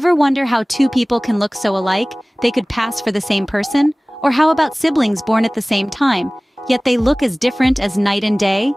Ever wonder how two people can look so alike, they could pass for the same person? Or how about siblings born at the same time, yet they look as different as night and day?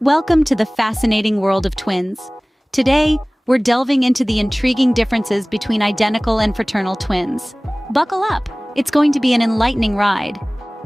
Welcome to the fascinating world of twins. Today, we're delving into the intriguing differences between identical and fraternal twins. Buckle up, it's going to be an enlightening ride.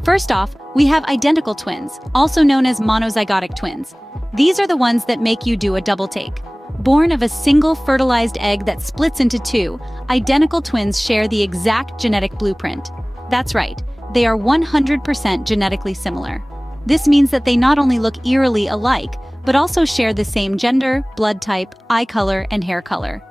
First off, we have identical twins, also known as monozygotic twins. These are the ones that make you do a double take. Born of a single fertilized egg that splits into two, identical twins share the exact genetic blueprint. That's right, they are 100% genetically similar. This means that they not only look eerily alike, but also share the same gender, blood type, eye color, and hair color.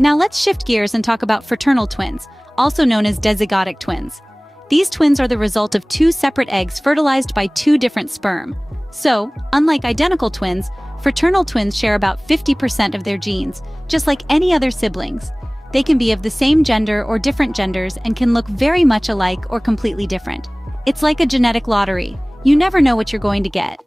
Now let's shift gears and talk about fraternal twins, also known as dizygotic twins. These twins are the result of two separate eggs fertilized by two different sperm. So, unlike identical twins, fraternal twins share about 50% of their genes, just like any other siblings. They can be of the same gender or different genders and can look very much alike or completely different. It's like a genetic lottery. You never know what you're going to get.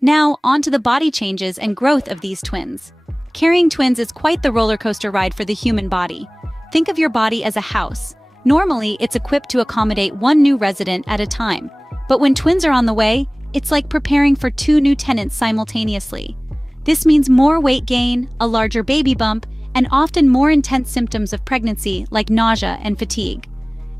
Now, on to the body changes and growth of these twins. Carrying twins is quite the roller coaster ride for the human body. Think of your body as a house. Normally, it's equipped to accommodate one new resident at a time. But when twins are on the way, it's like preparing for two new tenants simultaneously. This means more weight gain, a larger baby bump, and often more intense symptoms of pregnancy like nausea and fatigue.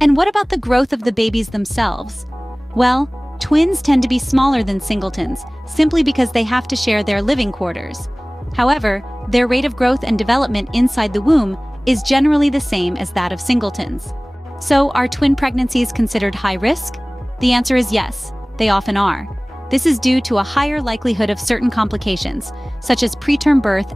And what about the growth of the babies themselves? Well, Twins tend to be smaller than singletons, simply because they have to share their living quarters. However, their rate of growth and development inside the womb is generally the same as that of singletons. So, are twin pregnancies considered high risk? The answer is yes, they often are. This is due to a higher likelihood of certain complications, such as preterm birth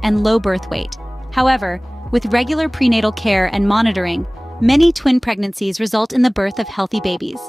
and low birth weight. However, with regular prenatal care and monitoring, many twin pregnancies result in the birth of healthy babies.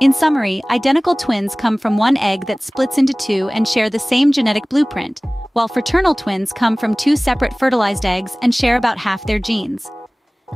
In summary, identical twins come from one egg that splits into two and share the same genetic blueprint, while fraternal twins come from two separate fertilized eggs and share about half their genes.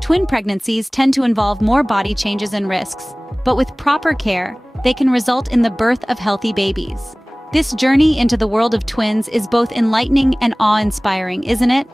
Twin pregnancies tend to involve more body changes and risks, but with proper care, they can result in the birth of healthy babies. This journey into the world of twins is both enlightening and awe-inspiring, isn't it?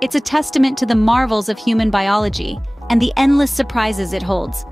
It's a testament to the marvels of human biology and the endless surprises it holds.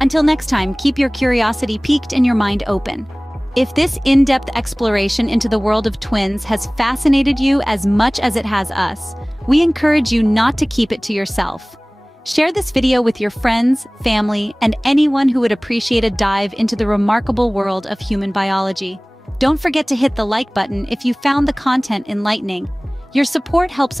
Until next time, keep your curiosity piqued and your mind open. If this in-depth exploration into the world of twins has fascinated you as much as it has us, we encourage you not to keep it to yourself. Share this video with your friends, family, and anyone who would appreciate a dive into the remarkable world of human biology. Don't forget to hit the like button if you found the content enlightening. Your support helps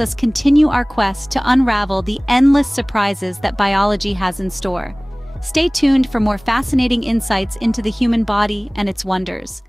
us continue our quest to unravel the endless surprises that biology has in store. Stay tuned for more fascinating insights into the human body and its wonders.